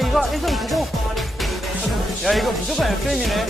이거 1점 주고. 야, 이거 무조건 FM이네.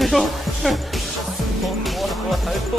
이거. 좋아, 좋아, 잘 쏘.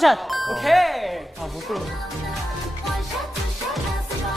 샷. 오케이. 아, 못 들어.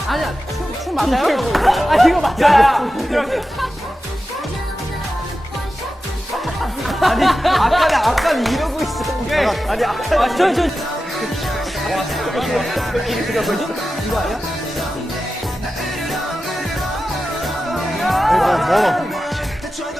아니야, 춤, 춤 맞아요? 아, 이거 맞아요. 아니, 아까는, 아까는 이러고 있었는데. 아니, 아까. 아, 저, 저. 이거 아니야?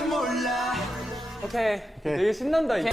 뭐? 오케이. 되게 신난다, 이게.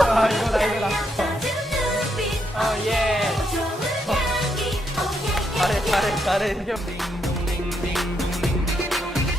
아, 이거다, 이거다. 어, 예. 잘해, 잘해, 잘해. 이게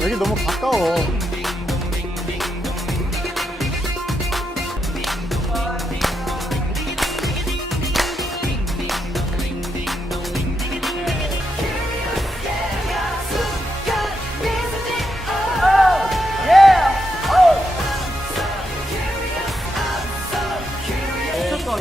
여기 너무 가까워.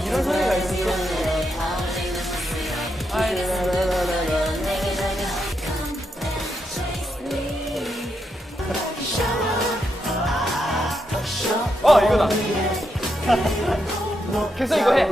이런 소리가 있었어. 어, 이거다. 계속 이거 해.